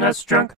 That's drunk.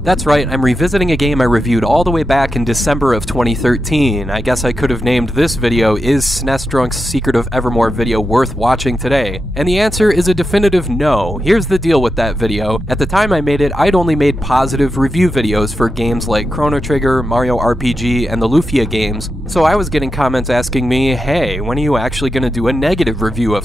That's right, I'm revisiting a game I reviewed all the way back in December of 2013. I guess I could have named this video Is SNES Drunk's Secret of Evermore video worth watching today? And the answer is a definitive no. Here's the deal with that video. At the time I made it, I'd only made positive review videos for games like Chrono Trigger, Mario RPG, and the Lufia games, so I was getting comments asking me, hey, when are you actually going to do a negative review of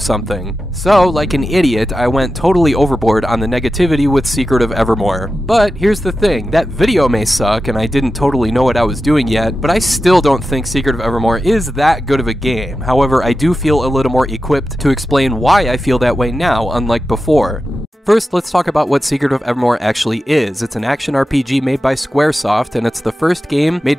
something? So, like an idiot, I went totally overboard on the negativity with Secret of Evermore. But here's the thing thing. That video may suck, and I didn't totally know what I was doing yet, but I still don't think Secret of Evermore is that good of a game. However, I do feel a little more equipped to explain why I feel that way now, unlike before. First, let's talk about what Secret of Evermore actually is. It's an action RPG made by Squaresoft, and it's the first game made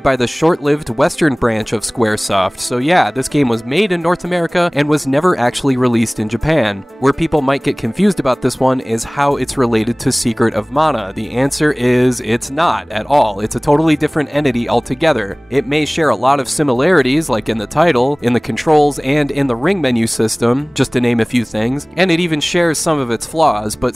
by the short-lived Western branch of Squaresoft. So yeah, this game was made in North America and was never actually released in Japan. Where people might get confused about this one is how it's related to Secret of Mana. The answer is it's not at all. It's a totally different entity altogether. It may share a lot of similarities, like in the title, in the controls, and in the ring menu system, just to name a few things, and it even shares some of its flaws, but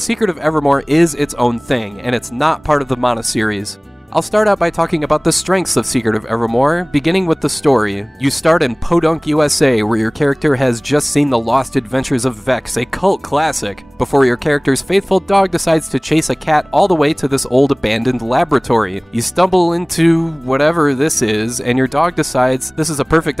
Secret of Evermore is its own thing, and it's not part of the Mana series. I'll start out by talking about the strengths of Secret of Evermore, beginning with the story. You start in Podunk, USA, where your character has just seen The Lost Adventures of Vex, a cult classic, before your character's faithful dog decides to chase a cat all the way to this old abandoned laboratory. You stumble into whatever this is, and your dog decides this is a perfect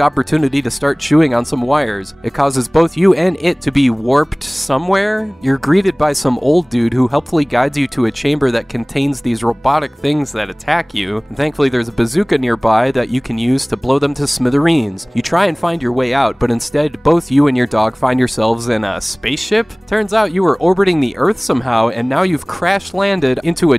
opportunity to start chewing on some wires. It causes both you and it to be warped somewhere. You're greeted by some old dude who helpfully guides you to a chamber that contains these robotic things that attack you. And thankfully, there's a bazooka nearby that you can use to blow them to smithereens. You try and find your way out, but instead, both you and your dog find yourselves in a spaceship. Turns out you were orbiting the Earth somehow, and now you've crash landed into a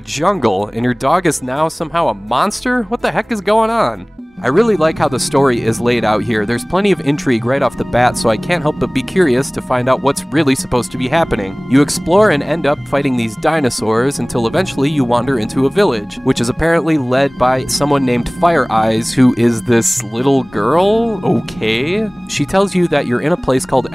jungle, and your dog is now somehow a monster? What the heck is going on? I really like how the story is laid out here. There's plenty of intrigue right off the bat, so I can't help but be curious to find out what's really supposed to be happening. You explore and end up fighting these dinosaurs until eventually you wander into a village, which is apparently led by someone named Fire Eyes, who is this little girl? Okay. She tells you that you're in a place called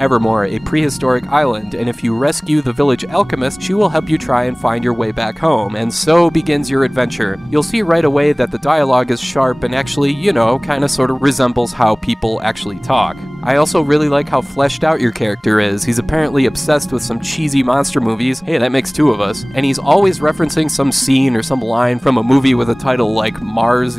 Evermore, a prehistoric island, and if you rescue the village alchemist, she will help you try and find your way back home, and so begins your adventure. You'll see right away that the dialogue is sharp and actually, you know, know, kind of sort of resembles how people actually talk. I also really like how fleshed out your character is. He's apparently obsessed with some cheesy monster movies. Hey, that makes two of us. And he's always referencing some scene or some line from a movie with a title like Mars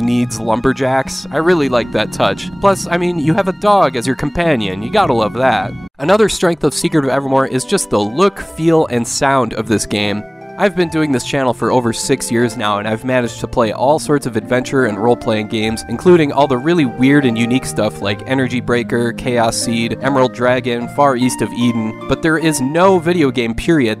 Needs Lumberjacks. I really like that touch. Plus, I mean, you have a dog as your companion. You gotta love that. Another strength of Secret of Evermore is just the look, feel, and sound of this game. I've been doing this channel for over six years now, and I've managed to play all sorts of adventure and role playing games, including all the really weird and unique stuff like Energy Breaker, Chaos Seed, Emerald Dragon, Far East of Eden, but there is no video game period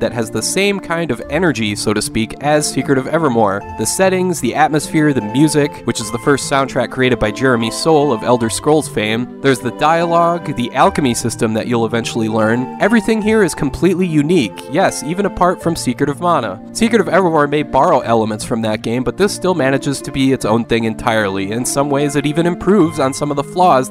that has the same kind of energy, so to speak, as Secret of Evermore. The settings, the atmosphere, the music, which is the first soundtrack created by Jeremy Soule of Elder Scrolls fame, there's the dialogue, the alchemy system that you'll eventually learn. Everything here is completely unique, yes, even apart from Secret of Mana. Secret of Evermore may borrow elements from that game, but this still manages to be its own thing entirely. In some ways, it even improves on some of the flaws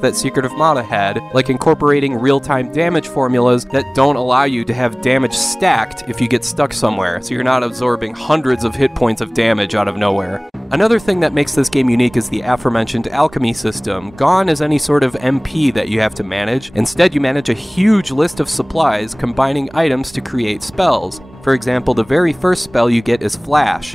that Secret of Mana had, like incorporating real-time damage formulas that don't allow you to have damage stacked if you get stuck somewhere, so you're not absorbing hundreds of hit points of damage out of nowhere. Another thing that makes this game unique is the aforementioned alchemy system. Gone is any sort of MP that you have to manage. Instead, you manage a huge list of supplies, combining items to create spells. For example, the very first spell you get is Flash,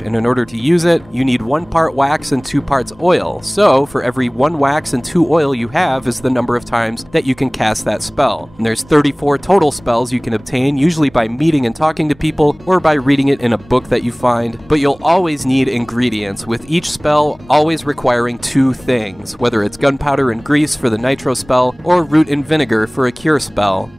and in order to use it, you need one part wax and two parts oil. So, for every one wax and two oil you have is the number of times that you can cast that spell. And there's 34 total spells you can obtain, usually by meeting and talking to people, or by reading it in a book that you find. But you'll always need ingredients, with each spell always requiring two things, whether it's gunpowder and grease for the nitro spell, or root and vinegar for a cure spell.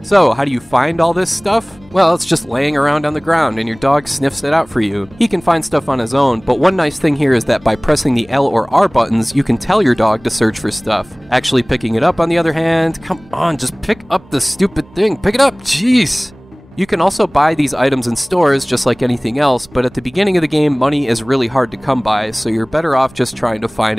So, how do you find all this stuff? Well, it's just laying around on the ground and your dog sniffs it out for you. He can find stuff on his own, but one nice thing here is that by pressing the L or R buttons, you can tell your dog to search for stuff. Actually picking it up on the other hand, come on, just pick up the stupid thing. Pick it up, jeez. You can also buy these items in stores just like anything else, but at the beginning of the game, money is really hard to come by, so you're better off just trying to find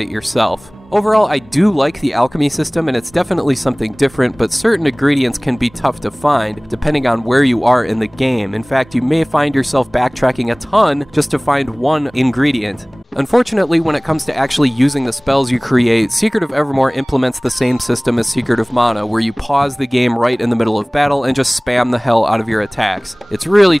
it yourself. Overall, I do like the alchemy system and it's definitely something different, but certain ingredients can be tough to find depending on where you are in the game. In fact, you may find yourself backtracking a ton just to find one ingredient. Unfortunately, when it comes to actually using the spells you create, Secret of Evermore implements the same system as Secret of Mana, where you pause the game right in the middle of battle and just spam the hell out of your attacks. It's really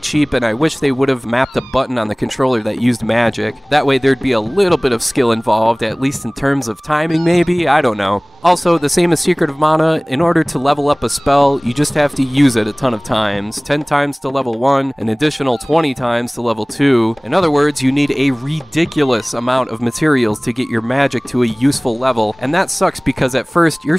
cheap, and I wish they would have mapped a button on the controller that used magic. That way there'd be a little bit of skill involved, at least in terms of timing maybe, I don't know. Also, the same as Secret of Mana, in order to level up a spell, you just have to use it a ton of times. 10 times to level 1, an additional 20 times to level 2. In other words, you need a ridiculous amount of materials to get your magic to a useful level, and that sucks because at first, your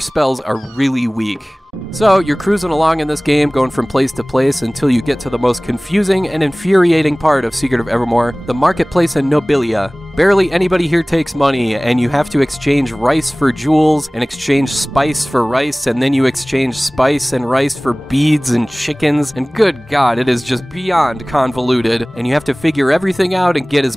spells are really weak. So, you're cruising along in this game, going from place to place until you get to the most confusing and infuriating part of Secret of Evermore, the Marketplace in Nobilia. Barely anybody here takes money, and you have to exchange rice for jewels, and exchange spice for rice, and then you exchange spice and rice for beads and chickens, and good god, it is just beyond convoluted, and you have to figure everything out and get as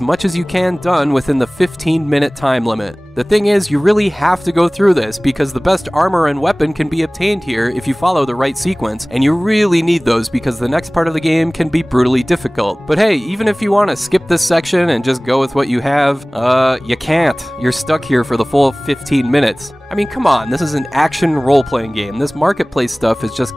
much as you can done within the 15 minute time limit. The thing is, you really have to go through this because the best armor and weapon can be obtained here if you follow the right sequence, and you really need those because the next part of the game can be brutally difficult. But hey, even if you want to skip this section and just go with what you have, uh, you can't. You're stuck here for the full 15 minutes. I mean, come on, this is an action role playing game. This marketplace stuff is just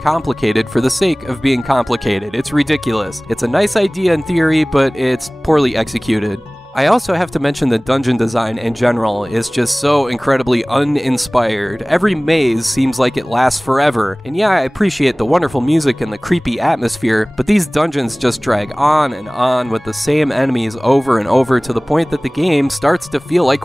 complicated for the sake of being complicated. It's ridiculous. It's a nice idea in theory, but it's poorly executed. I also have to mention the dungeon design in general is just so incredibly uninspired. Every maze seems like it lasts forever, and yeah, I appreciate the wonderful music and the creepy atmosphere, but these dungeons just drag on and on with the same enemies over and over to the point that the game starts to feel like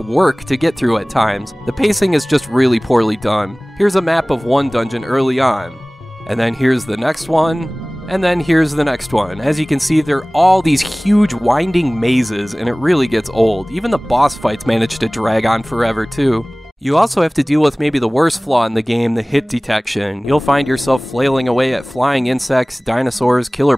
work to get through at times. The pacing is just really poorly done. Here's a map of one dungeon early on, and then here's the next one, and then here's the next one. As you can see, there are all these huge winding mazes, and it really gets old. Even the boss fights manage to drag on forever, too. You also have to deal with maybe the worst flaw in the game, the hit detection. You'll find yourself flailing away at flying insects, dinosaurs, killer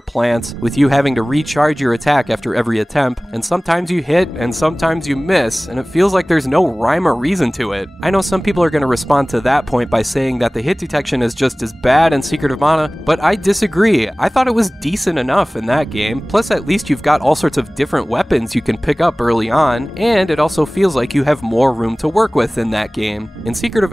plants, with you having to recharge your attack after every attempt, and sometimes you hit and sometimes you miss, and it feels like there's no rhyme or reason to it. I know some people are going to respond to that point by saying that the hit detection is just as bad in Secret of Mana, but I disagree. I thought it was decent enough in that game, plus at least you've got all sorts of different weapons you can pick up early on, and it also feels like you have more room to work with in that that game. In Secret of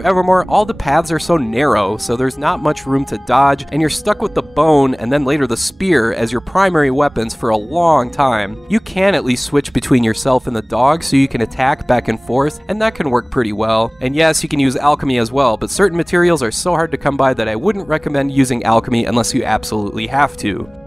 Evermore, all the paths are so narrow, so there's not much room to dodge, and you're stuck with the bone and then later the spear as your primary weapons for a long time. You can at least switch between yourself and the dog so you can attack back and forth, and that can work pretty well. And yes, you can use alchemy as well, but certain materials are so hard to come by that I wouldn't recommend using alchemy unless you absolutely have to.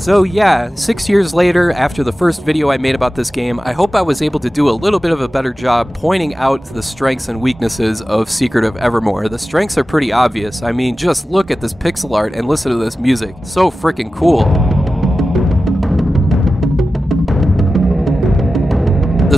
So yeah, six years later, after the first video I made about this game, I hope I was able to do a little bit of a better job pointing out the strengths and weaknesses of Secret of Evermore. The strengths are pretty obvious. I mean, just look at this pixel art and listen to this music. So freaking cool.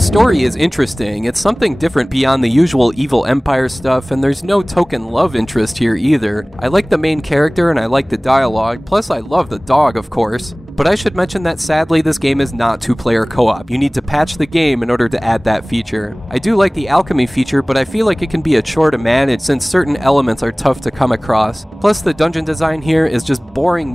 Story is interesting. It's something different beyond the usual evil empire stuff, and there's no token love interest here either. I like the main character and I like the dialogue, plus I love the dog, of course. But I should mention that sadly this game is not two-player co-op. You need to patch the game in order to add that feature. I do like the alchemy feature, but I feel like it can be a chore to manage since certain elements are tough to come across. Plus the dungeon design here is just boring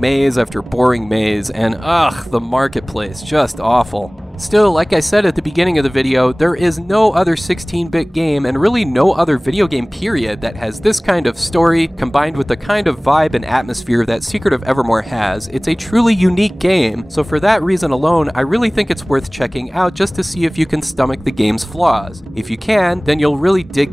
maze after boring maze, and ugh, the marketplace, just awful. Still, like I said at the beginning of the video, there is no other 16-bit game and really no other video game period that has this kind of story combined with the kind of vibe and atmosphere that Secret of Evermore has. It's a truly unique game, so for that reason alone, I really think it's worth checking out just to see if you can stomach the game's flaws. If you can, then you'll really dig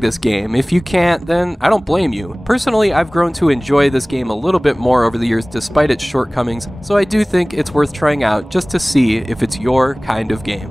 this game. If you can't, then I don't blame you. Personally, I've grown to enjoy this game a little bit more over the years despite its shortcomings, so I do think it's worth trying out just to see if it's your kind of of game.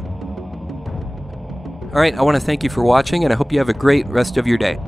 Alright, I want to thank you for watching, and I hope you have a great rest of your day.